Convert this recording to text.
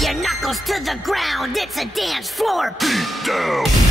your knuckles to the ground. It's a dance floor beatdown.